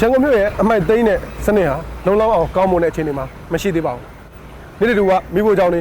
ရန်ကုန်မြို့ရဲ့အမိုက်သိမ်းတဲ့စနစ်ဟာလုံလောက်အောင်ကောင်းမွန်တဲ့အခြေအနေမှာမရှိသေးပါဘူးနေ့တူကမိဖို့ကြောင့်နေ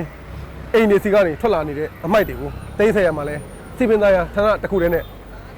အိမ်နေစီကနေထွက်လာနေတဲ့အမိုက်တွေကိုသိမ်းဆဲရမှာလဲစီပင်သားရဌာနတစ်ခုတည်းနဲ့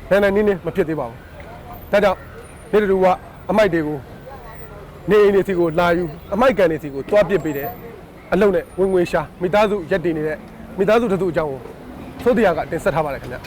နိုင်နိုင်နင်းနင်းမဖြစ်သေးပါဘူးဒါကြောင့်နေ့တူကအမိုက်တွေကိုနေအိမ်နေစီကိုလာယူအမိုက်ကန်နေစီကိုတွားပစ်ပေးတဲ့အလုံနဲ့ဝင်ငွေရှာမိသားစုရက်တည်နေတဲ့မိသားစုတစ်စုအကြောင်းကိုသို့တရားကတင်ဆက်ထားပါတယ်ခင်ဗျာ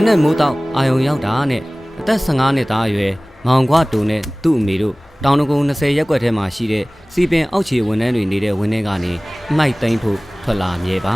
မနဲ့မိုးတော့အာယုံရောက်တာနဲ့အသက်15နှစ်သားအရွယ်မောင်ခွတူနဲ့သူ့အမေတို့တောင်တကုံ20ရက်ွက်ထဲမှာရှိတဲ့စီပင်အောက်ခြေဝန်ထမ်းတွေနေတဲ့ဝင်းထဲကနေအမိုက်သိမ်းဖို့ထွက်လာမြဲပါ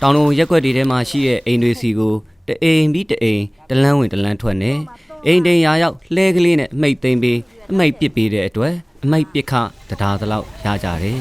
တောင်တကုံရက်ွက်တွေထဲမှာရှိတဲ့အိမ်တွေစီကိုတအိမ်ပြီးတအိမ်တလန်းဝင်တလန်းထွက်နေအိမ်တိန်ရာရောက်လှဲကလေးနဲ့အမိတ်သိမ်းပြီးအမိတ်ပစ်ပေးတဲ့အတွက် အမိတ်ပစ်ခတရားသလောက်ရကြတယ်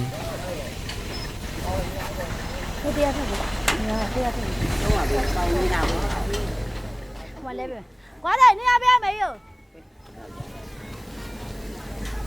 မလဲပဲကွာတယ်နေရပြမေးရော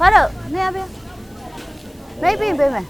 ဘာလို့နေရပြမေးပြင်ပေးမယ်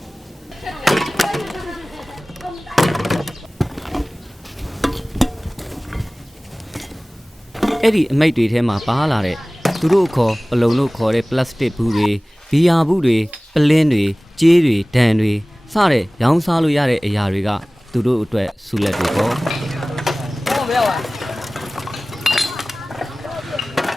အဲ့ဒီအမိတ်တွေထဲမှာပါလာတဲ့ သူတို့ခေါ်ပလုံတို့ခေါ်တဲ့ပလတ်စတစ်ဘူးတွေဘီယာဘူးတွေပလင်းတွေကြေးတွေဒဏ်တွေစတဲ့ရောင်းစားလို့ရတဲ့အရာတွေကသူတို့အတွက်ဆုလက်တွေပေါ့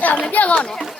အဲ့မပြတ်ကောင်းနော်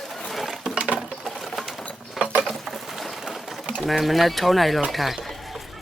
မမနက်6နာရီလောက်ထား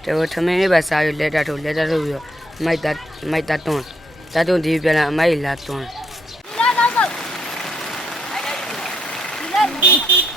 တယ်ဟိုထမင်းလေးပဲစားရလက်တထုတ်လက်တထုတ်ပြီးတော့မိုက်တမိုက်တတွန်းတတွန်း ဒီပြန်လာအမိုက်လာတွန်း ဒီလားတော့ကောဒီလား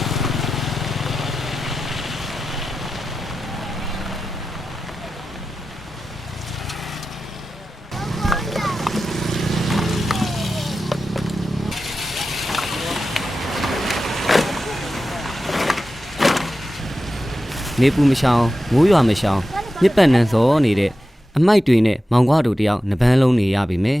နေပူမရှောင်မိုးရွာမရှောင်မြစ်ပတ်နန်းစောနေတဲ့အမိုက်တွေနဲ့မောင်ခွတို့တယောက်နှပန်းလုံးနေရပြီမယ်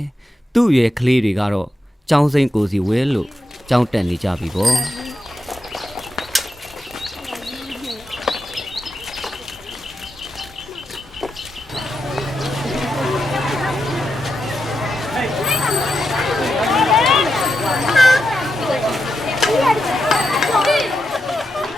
သူ့ရဲ့ကလေးတွေကတော့ចောင်းစိမ့်ကိုစီဝဲလို့ចောင်းတက်နေကြပြီပေါ့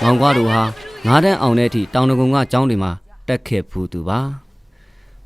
မောင်ကွာတို့ဟာ ငါးတန်းအောင်တဲ့အထိတောင်တကုံကကျောင်းတွေမှာတက်ခဲ့ဖူးသူပါ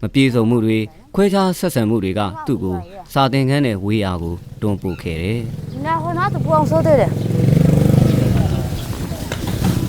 မပြေစုံမှုတွေခွဲခြားဆက်ဆံမှုတွေကသူ့ကိုစာသင်ခန်းနဲ့ဝေးရာကိုတွန်းပို့ခဲ့တယ်ဒီနာဟိုနာသူပူအောင်ဆိုးသေးတယ်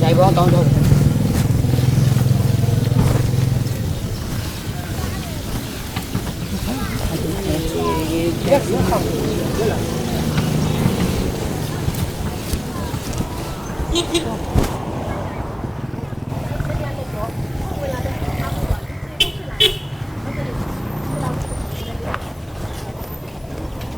ဂျိုင်ပေါင်းတောင်းတော့ဒီ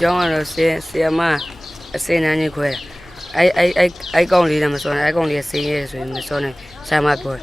ကျောင်းကတော့ဆရာဆရာမအစင်းနှန်းကြီးခွဲအဲအဲအဲအဲကောင်လေးနဲ့မစောနဲ့အဲကောင်လေးဆင်းရဲဆိုရင်မစောနဲ့ဆရာမပြော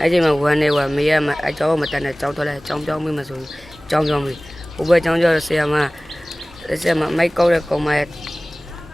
အဲချိန်မှာဝမ်းနေဝမေးရမအဲကျောင်းမတက်နဲ့ကျောင်းထွက်လိုက်ကျောင်းပြောင်းမိမဆိုကျောင်းပြောင်းမိဟိုဘက်ကျောင်းကျောင်းဆရာမဆရာမမိုက်ကောက်တဲ့ကောင်မ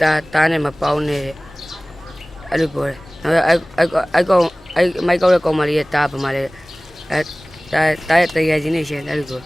တာတားနဲ့မပေါင်းနဲ့အဲ့လိုပြောတယ်နောက်အဲအဲအဲကောင်အဲမိုက်ကောက်တဲ့ကောင်မလေးရဲ့တားပမာလဲအဲတားတားရဲ့တရချင်းနေရှင်အဲ့လိုပြော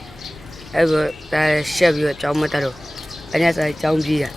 အဲ့လိုတားရှက်ပြီးတော့ကျောင်းမတက်တော့ અહીંયા સાહેબ ચૌમ rồi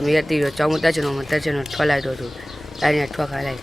મેરતી રહ્યો ચૌમ તચનો તચનો ઠોલાવ્યો હતો અહીંયા ông đi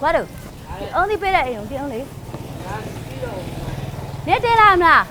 What? Only bit đi ông only. Nè thế làm là?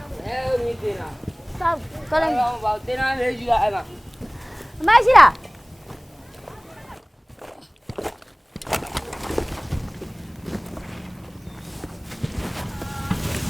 Sao? Có lần. Vào tên ai lấy gì lại mà? Mai gì à?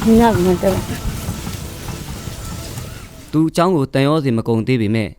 Nhạc mà tôi. သူအเจ้าကိုတန်ရောစီမကုံသေးပေမဲ့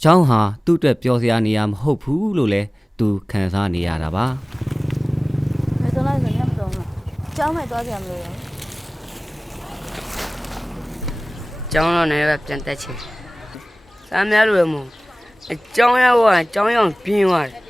เจ้าဟာသူ့အတွက်ပျော်စရာနေရာမဟုတ်ဘူးလို့လဲသူခံစားနေရတာပါ ဘယ်တော့လဲဆိုရင်မတော်ဘူးကျောင်းမဲ့သွားကြမလို့ ကျောင်းတော့လည်းပြန်တက်ချင်စားများလို့မဟုတ်အကျောင်းရောက်ကအကျောင်းရောက်ပြင်းသွားတယ်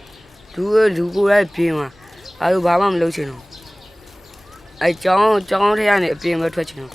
လူကလူကိုယ်လည်းပြင်းသွားအဲလိုဘာမှမလုပ်ချင်တော့အဲကျောင်းကျောင်းထဲကနေအပြင်ပဲထွက်ချင်တော့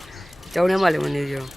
ကျောင်းထဲမှာလည်းမနေကြတော့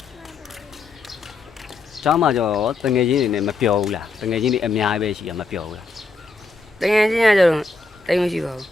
ကျောင်းမှာကျတော့တငယ်ချင်းတွေနဲ့မပျော်ဘူးလားတငယ်ချင်းတွေအများကြီးပဲရှိရမပျော်ဘူးလားတကယ်ချင်းကကျတော့တိတ်မရှိပါဘူး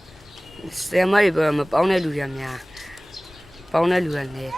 ဆရာမတွေပြောမပေါင်းတဲ့လူတွေကများပေါင်းတဲ့လူကနည်း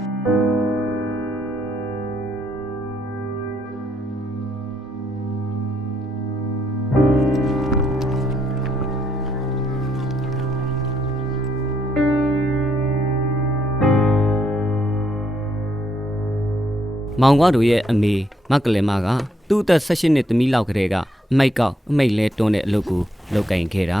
မောင်ကွားတို့ရဲ့အမေမက်ကလင်မကသူ့အသက်16နှစ်သမီးလောက်ကလေးကအမိတ်ကောက်အမိတ်လဲတွန်းတဲ့အလုပ်ကိုလုပ်ကင်ခဲ့တာ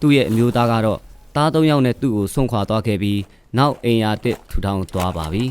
သူ့ရဲ့အမျိုးသားကတော့သားသုံးယောက်နဲ့သူ့ကိုဆွန့်ခွာသွားခဲ့ပြီးနောက်အိမ်ယာတစ်ထူထောင်သွားပါပြီ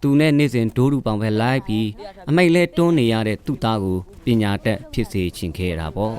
သူနဲ့နေ့စဉ်ဒိုးရူပောင်ပဲလိုက်ပြီးအမိတ်လဲတွန်းနေရတဲ့သူ့သားကိုပညာတတ်ဖြစ်စေချင်ခဲ့တာပေါ့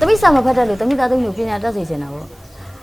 တမိစာမဖတ်တတ်လို့တမိသားသမီးကိုပညာတတ်စေချင်တာပေါ့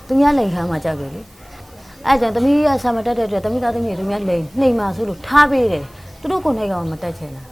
သူများလိန်ခမ်းမှာကြောက်တယ်လေ အဲကြောင့်တမိကစာမတတ်တဲ့အတွက်တမိသားသမီးကိုသူများလိန်နှိမ်မှာဆိုလို့ထားပေးတယ်သူတို့ကိုယ်နိုင်ကောင်မတတ်ချင်တာ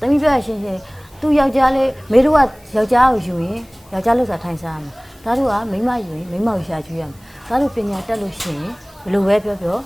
တမိပြောရရှင်းရှင်းသူယောက်ျားလေးမေတို့ကယောက်ျားကိုယူရင်ယောက်ျားလို့ဆိုတာထိုင်စားရမှာဒါတို့ကမိန်းမယူရင်မိန်းမကိုရှာကျွေးရမှာဒါတို့ပညာတတ်လို့ရှိရင်ဘယ်လိုပဲပြောပြော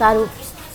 ဒါတို့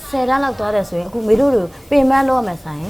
ဆယ်တန်းလောက်သွားတယ်ဆိုရင်အခုမေတို့တို့ပင်ပန်းလို့ရမယ်ဆိုင်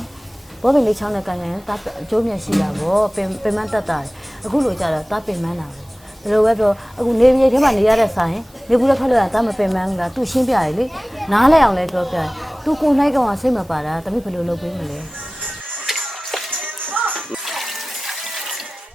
ဘောပင်လေးချောင်းနဲ့ကန်ရင်တာအကျိုးမြတ်ရှိတာဗောပင်ပင်မတက်တာတယ်အခုလိုကြတော့တာပင်မတာပဲ ဘယ်လိုပဲပြောအခုနေပြည်ထဲမှာနေရတဲ့ဆိုင်နေဘူးလည်းထွက်လို့ရတာမပင်မန်းဘူးလားသူရှင်းပြရလေနားလဲအောင်လဲပြောပြတယ်သူကိုနိုင်ကောင်ကစိတ်မပါတာတမိဘယ်လိုလုပ်ပေးမလဲ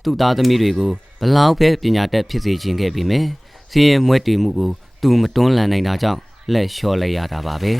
သူ့သားသမီးတွေကိုဘလောက်ပဲပညာတတ်ဖြစ်စေခြင်းခဲ့ပြီးမြဲစီးရင်မွဲတည်မှုကိုသူမတွန်းလှန်နိုင်တာကြောင့်လက်လျှော့လိုက်ရတာပါပဲရ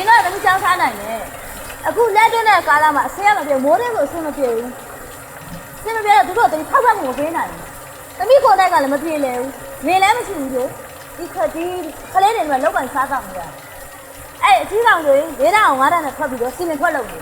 င်းတော့တမိချောင်းထားနိုင်တယ် အခုလက်တွင်းတဲ့ကာလမှာအဆင်ရမပြေမိုးတဲ့ကိုအဆင်မပြေဘူးအဆင်မပြေတော့သူတို့တမိဖောက်ဖက်မှုမပေးနိုင်ဘူးတမိကိုနိုင်ကလည်းမပြေလေဘူးနေလည်းမရှိဘူးလေဒီခဒီခလေးတွေကလောက်ကန်စားတော့မရအဲ့အကြီးကောင်တွေ၄တောင်၅တောင်နဲ့ထွက်ပြီးတော့စီမံထွက်လုပ်နေ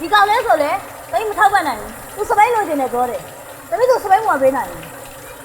ဒီကောင်လဲဆိုလဲတိတ်မထောက်ပံ့နိုင်ဘူးသူစပိုင်းလိုချင်တယ်ပြောတယ်တမိတို့စပိုင်းမပေးနိုင်ဘူး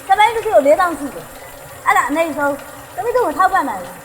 စပိုင်းတစ်ခုကို၄တောင်ရှိတယ်အဲ့ဒါအနေဆုံးတမိတို့မထောက်ပံ့နိုင်ဘူး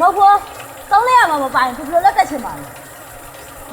မဟုတ်ဘူးသုံးလေးရမှာမပိုင်ဘူးဘယ်လိုလက်တက်ချင်ပါလဲ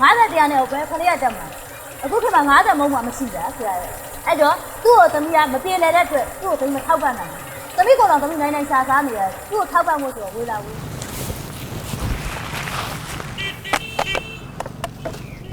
90တရားနဲ့ပဲခလေးရတက်မှာအခုခေတ်မှာ90မုံမှမရှိတာဆရာရဲ့အဲ့တော့သူ့ကိုသမီးကမပြေလည်တဲ့အတွက်သူ့ကိုသမီးမထောက်ပံ့နိုင်ဘူးသမီးကတော့သမီးနိုင်နိုင်ရှာစားနေရတယ်သူ့ကိုထောက်ပံ့ဖို့ဆိုတော့ဝေးလာဘူး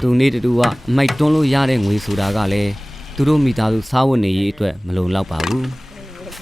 သူနေတူကအမိုက်တွန်းလို့ရတဲ့ငွေဆိုတာကလည်းသူတို့မိသားစုစားဝတ်နေရေးအတွက်မလုံလောက်ပါဘူး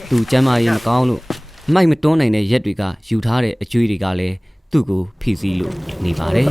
သူကျမ်းမာရေးမကောင်းလို့အမိုက်မတွန်းနိုင်တဲ့ရက်တွေကယူထားတဲ့အကျွေးတွေကလည်းသူ့ကိုဖိစီးလို့နေပါတယ်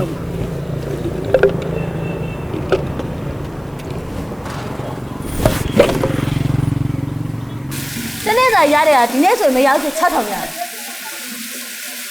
တနေ့သာရတဲ့ဟာဒီနေ့ဆိုရင်မရောက်ချင်6000ရတယ်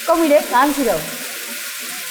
ကုမ္ပဏီလေးဘာမှမရှိတော့ဘူး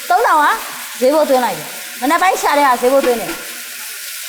3000ကဈေးဘိုးသွင်းလိုက်တယ်မနေ့ပိုင်းရှာတဲ့ဟာဈေးဘိုးသွင်းတယ်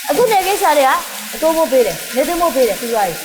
အခုနေကိရှာတဲ့ဟာအတိုးဘိုးပေးတယ်နေသိမ်းဘိုးပေးတယ်ပြီးသွားပြီ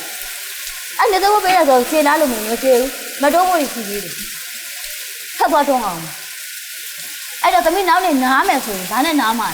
အဲ့နေသိမ်းဘိုးပေးတယ်ဆိုခြေလားလို့မမျိုးကျေဘူးမတိုးဘိုးကြီးရှိသေးတယ်ထပ်သွားတွန်းအောင်အဲ့တော့သမီးနောက်နေနားမယ်ဆိုရင်ဒါနဲ့နားမှာ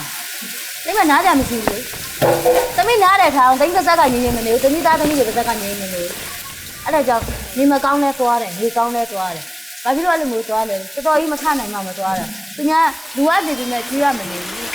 တယ်ဒီမှာနားကြမရှိဘူးလေသမီးနားတယ်ထားအောင်တိတ်ကဆက်ကငြင်းငြင်းမနေဘူးသမီးသားသမီးတွေပါဇက်ကငြင်းငြင်းနေဘူး အဲ့ဒါကြောင့်နေမကောင်းလဲသွားတယ်နေကောင်းလဲသွားတယ်ဘာဖြစ်လို့အဲ့လိုမျိုးသွားလဲတော်တော်ကြီးမခနိုင်မှမသွားတာသူများလူအပ်နေပြီမဲ့ကြီးရမနေဘူး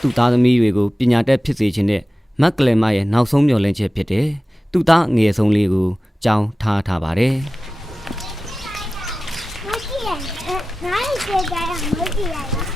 သူ့သားသမီးတွေကိုပညာတတ်ဖြစ်စေခြင်းနဲ့မက်ကလင်မရဲ့နောက်ဆုံးမျှော်လင့်ချက်ဖြစ်တယ်သူ့သားအငယ်ဆုံးလေးကိုကြောင်းထားထားပါတယ်မကြည့်ရနားရကြကြရမကြည့်ရလား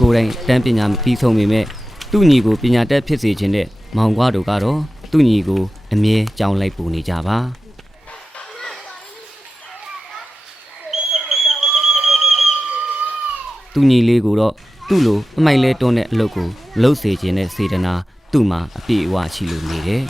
ကိုယ်တိုင်တန်းပညာမပြီးဆုံးပေမဲ့သူ့ညီကိုပညာတတ်ဖြစ်စေခြင်းတဲ့မောင်ကွားတို့ကတော့သူ့ညီကိုအမြဲကြောင်းလိုက်ပူနေကြပါသူ့ညီလေးကိုတော့သူ့လိုအမိုက်လဲတွန်းတဲ့အလုပ်ကိုလှုပ်စေခြင်းနဲ့စေတနာသူ့မှာအပြည့်အဝရှိလို့နေတယ်။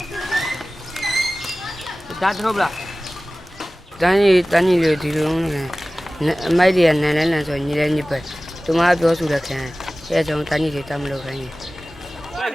ဒါတော့ဗလား။တန်းကြီးတန်းကြီးတွေဒီလိုနေအမိုက်တွေကနန်လဲနန်ဆိုညီလဲညီပဲ။ သူမပြောဆိုတဲ့ခံအဲကြောင့်တန်းကြီးတွေတမ်းမလို့ခိုင်းနေဟုတ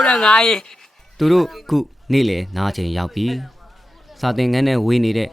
်တယ်ငါရေးသူတို့ခုနေ့လေနားချိန်ရောက်ပြီစာသင်ခန်းနဲ့ဝေးနေတဲ့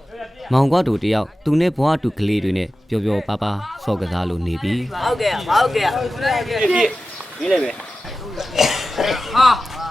မောင်ကွားတို့တယောက်သူနဲ့ဘွားတူကလေးတွေနဲ့ပျော်ပျော်ပါပါဆော့ကစားလို့နေပြီဟုတ်ကဲ့ဟုတ်ကဲ့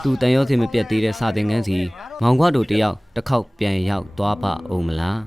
သူတန်ရောစင်မပြတ်သေးတဲ့စာသင်ခန်းစီ မောင်ကွားတို့တယောက်တစ်ခေါက်ပြန်ရောက်သွားပါအောင်မလား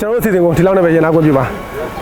ကျွန်တော်တို့အစီအစဉ်ကိုဒီလောက်နဲ့ပဲရန်နာခွင့်ပြုပါ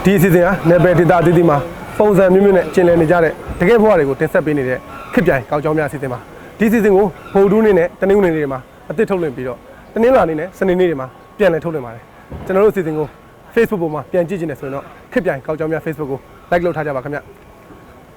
ဒီအစီအစဉ်ဟာနယ်ပယ်ဒေတာအသီးသီးမှာပုံစံမျိုးမျိုးနဲ့ကျင်လည်နေကြတဲ့တကယ်ဘဝတွေကိုတင်ဆက်ပေးနေတဲ့ခစ်ပြိုင်ကောက်ကြောင်းများအစီအစဉ်ပါဒီအစီအစဉ်ကိုဗုဒ္ဓနေ့နဲ့တနင်္ဂနွေနေ့တွေမှာအသစ်ထုတ်လွှင့်ပြီးတော့တနင်္လာနေ့နဲ့စနေနေ့တွေမှာပြန်လည်ထုတ်လွှင့်ပါတယ်ကျွန်တော်တို့အစီအစဉ်ကို Facebook ပေါ်မှာပြန်ကြည့်ချင်တယ်ဆိုရင်တော့ခစ်ပြိုင်ကောက်ကြောင်းများ Facebook ကို like လုပ်ထားကြပါခင်ဗျအ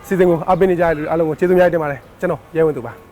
စီအစဉ်ကိုအားပေးနေကြတဲ့လူအားလုံးကိုကျေးဇူးများတင်ပါတယ်ကျွန်တော်ရဲဝင်သူပါ